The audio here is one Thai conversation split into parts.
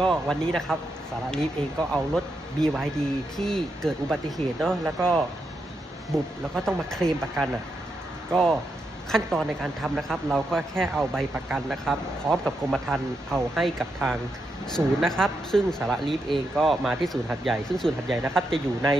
ก็วันนี้นะครับสาระลีฟเองก็เอารถ BYD ที่เกิดอุบัติเหตุเนาะแล้วก็บุบแล้วก็ต้องมาเคลมประกันอะก็ขั้นตอนในการทำนะครับ เราก็แค่เอาใบประกันนะครับ พร้อมกับกรมธรรม์เอาให้กับทางศูนย์นะครับ ซึ่งสาระลีฟเองก็มาที่ศูนย์หัดใหญ่ ซึ่งศูนย์หัดใหญ่นะครับ จะอยู่ใน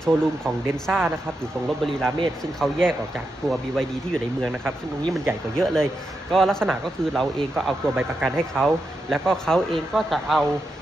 โชว์รูมของเดนซ่านะครับอยู่ตรงลบบุรีราเมศซึ่งเขาแยกออกจากตัว BYD ที่อยู่ในเมืองนะครับ ซึ่งตรงนี้มันใหญ่กว่าเยอะเลย ก็ลักษณะก็คือเราเองก็เอาตัวใบประกันให้เขา แล้วก็เขาเองก็จะเอา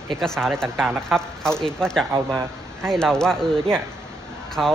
เอกสารอะไรต่างๆนะครับเขาเองก็จะเอามาให้เราว่าเออเนี่ยเขา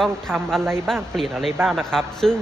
ต้องทำอะไรบ้างเปลี่ยนอะไรบ้างนะครับ ซึ่ง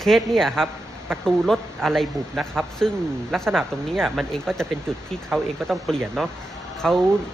เคสเนี่ยครับประตูรถอะไรบุบนะครับ ซึ่งลักษณะตรงนี้มันเองก็จะเป็นจุดที่เขาเองก็ต้องเปลี่ยนเนาะ เขา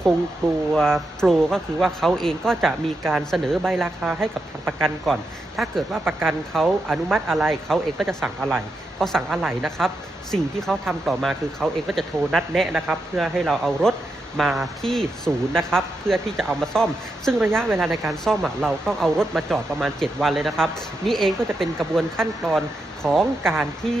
คงตัวโฟล์ก็คือว่าเขาเองก็จะมีการเสนอใบราคาให้กับทางประกันก่อน ถ้าเกิดว่าประกันเขาอนุมัติอะไรเขาเองก็จะสั่งอะไรพอสั่งอะไรนะครับ สิ่งที่เขาทำต่อมาคือเขาเองก็จะโทรนัดแนะนะครับ เพื่อให้เราเอารถมาที่ศูนย์นะครับ เพื่อที่จะเอามาซ่อม ซึ่งระยะเวลาในการซ่อมอะเราต้องเอารถมาจอดประมาณ 7 วันเลยนะครับ นี่เองก็จะเป็นกระบวนขั้นตอนของการที่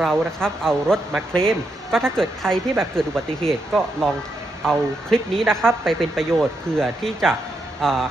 เรานะครับเอารถมาเคลม ก็ถ้าเกิดใครที่แบบเกิดอุบัติเหตุก็ลอง เอาคลิปนี้นะครับไปเป็นประโยชน์เผื่อที่จะ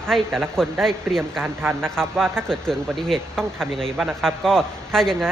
ให้แต่ละคนได้เตรียมการทันนะครับ ว่าถ้าเกิดเกิดอุบัติเหตุต้องทำยังไงบ้างนะครับ ก็ถ้ายังไง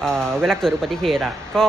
เเวลาเกิดอุบัติเหตุอะก็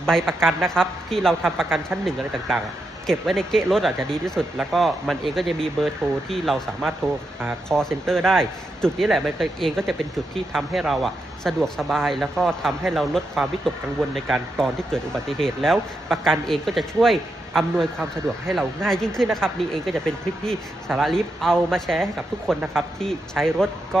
ใบประกันนะครับ ที่เราทำประกันชั้นหนึ่งอะไรต่างๆ เก็บไว้ในเก๊ะรถอาจจะดีที่สุด แล้วก็มันเองก็จะมีเบอร์โทรที่เราสามารถโทรหา call center ได้ จุดนี้แหละมันเองก็จะเป็นจุดที่ทำให้เราอะสะดวกสบาย แล้วก็ทำให้เราลดความวิตกกังวลในการตอนที่เกิดอุบัติเหตุแล้วประกันเองก็จะช่วย อำนวยความสะดวกให้เราง่ายยิ่งขึ้นนะครับ นี่เองก็จะเป็นคลิปที่สาระลิฟเอามาแชร์ให้กับทุกคนนะครับ ที่ใช้รถก็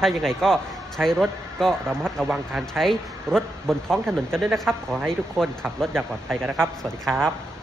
ถ้ายังไงก็ใช้รถก็ระมัดระวังการใช้รถบนท้องถนนกันด้วยนะครับ ขอให้ทุกคนขับรถอย่างปลอดภัยกันนะครับ สวัสดีครับ